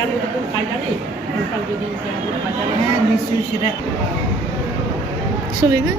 যদি কেনাকাটা বাজারে হ্যাঁ নিশ্চয়ই সেটা। শুনি না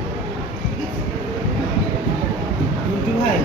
ভাই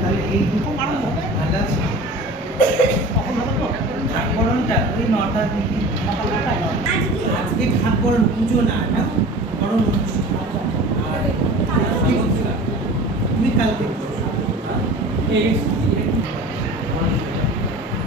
তাহলে এই দুটো ভালো আছে। ঠাকুরনটা ওই নটার দিকে আজকে ঠাকুরন পুজো না না? বরং অনুষ্ঠান। তুমি কালকে এই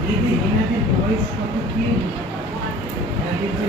এই যে এনাদের বয়স কত কি এনাদের যে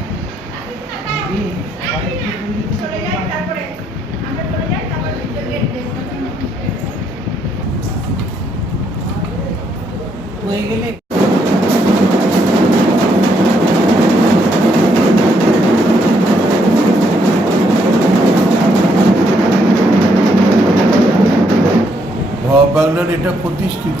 বাংলার এটা প্রতিষ্ঠিত।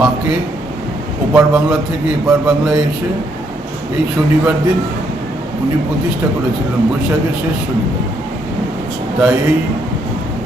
মাকে ওপার বাংলা থেকে এপার বাংলায় এসে এই শনিবার দিন উনি প্রতিষ্ঠা করেছিলেন বৈশাখের শেষ শনিবার। তাই এই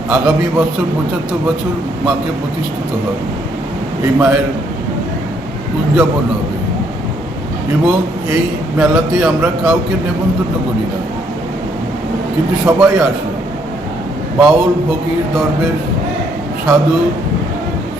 আগামী বছর পঁচাত্তর বছর মাকে প্রতিষ্ঠিত হবে। এই মায়ের উদযাপন হবে। এবং এই মেলাতে আমরা কাউকে নেমন্তন্ন করি না। কিন্তু সবাই আসে। বাউল, ফকির, দরবেশ, সাধু,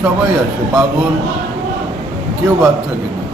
সবাই আসে। পাগল, কেউ বাদ থাকে না।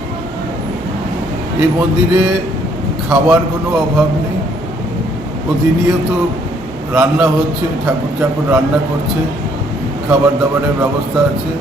এই মন্দিরে খাবার কোনো অভাব নেই। প্রতিনিয়ত রান্না হচ্ছে ঠাকুর চাকুর রান্না করছে খাবার দাবারের ব্যবস্থা আছে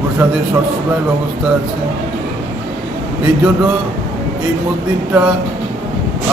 প্রসাদের সবসময় ব্যবস্থা আছে। এই জন্য এই মন্দিরটা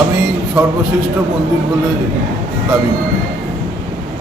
আমি সর্বশ্রেষ্ঠ মন্দির বলে দাবি করি।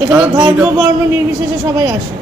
এখানে কারণ ধর্ম বর্ণ নির্বিশেষে সবাই আসে।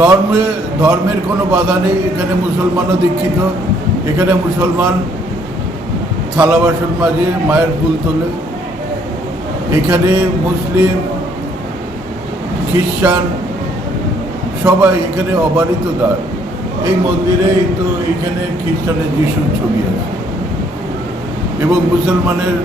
ধর্মে ধর্মের কোনো বাধা নেই। এখানে মুসলমানও দীক্ষিত। এখানে মুসলমান থালা বাসন মাঝে মায়ের ফুল তোলে। এখানে মুসলিম, খ্রিস্টান সবাই এখানে অবারিত দ্বার। এই মন্দিরে তো এইখানে খ্রিস্টানের যিশুর ছবি আছে। এবং মুসলমানের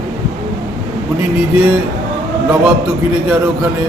উনি নিজে নবাব তকিরে যার ওখানে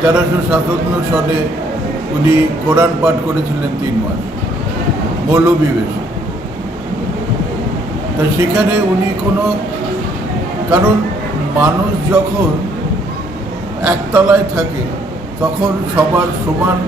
তেরোশো সাতান্ন সালে উনি কোরআন পাঠ করেছিলেন তিন মাস। মৌলবী বেশে। তা সেখানে উনি কোনো, কারণ মানুষ যখন একতলায় থাকে, তখন সবার সমান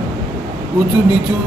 উঁচু নিচু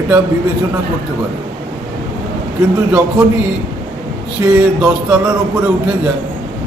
এটা বিবেচনা করতে পারে। কিন্তু যখনই সে দশতলার ওপরে উঠে যায়,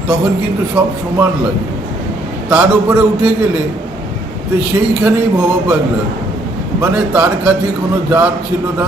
তখন কিন্তু সব সমান লাগে। তার উপরে উঠে গেলে তো সেইখানেই ভবা ভবপাগলা মানে তার কাছে কোনো জাত ছিল না,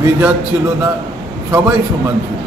বেজাত ছিল না, সবাই সমান ছিল।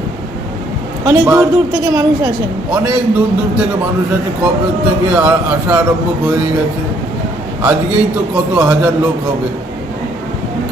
অনেক দূর দূর থেকে মানুষ আসেন। অনেক দূর দূর থেকে মানুষ আছে কবে থেকে আসা আরম্ভ হয়ে গেছে। আজকেই তো কত হাজার লোক হবে।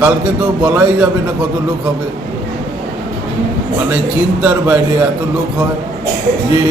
কালকে তো বলাই যাবে না কত লোক হবে। মানে চিন্তার বাইরে এত লোক হয় যে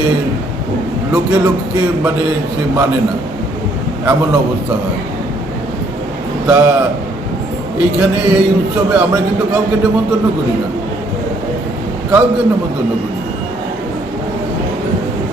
লোকে লোককে মানে সে মানে না। এমন অবস্থা হয়। তা এইখানে এই উৎসবে আমরা কিন্তু কাউকে নেমন্তন্ন করি না। কাউকে নেমন্তন্ন করি না।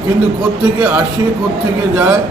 কিন্তু কোত্থেকে আসে কোত্থেকে যায়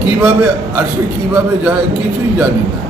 কীভাবে আসে কীভাবে যায় কিছুই জানি না।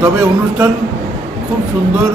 তবে অনুষ্ঠান খুব সুন্দর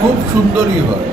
খুব সুন্দরই হয়।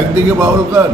একদিকে বাউল গান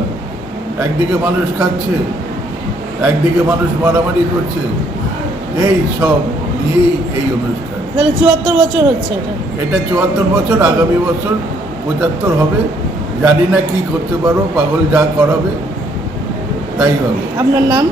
একদিকে মানুষ খাচ্ছে একদিকে মানুষ মারামারি করছে। এই সব নিয়েই এই অনুষ্ঠান। তাহলে চুয়াত্তর বছর হচ্ছে এটা। এটা চুয়াত্তর বছর আগামী বছর পঁচাত্তর হবে। জানি না কি করতে পারো পাগল যা করাবে তাই হবে। আপনার নাম?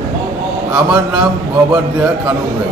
আমার নাম ভবার দেয়া কানু ভাই।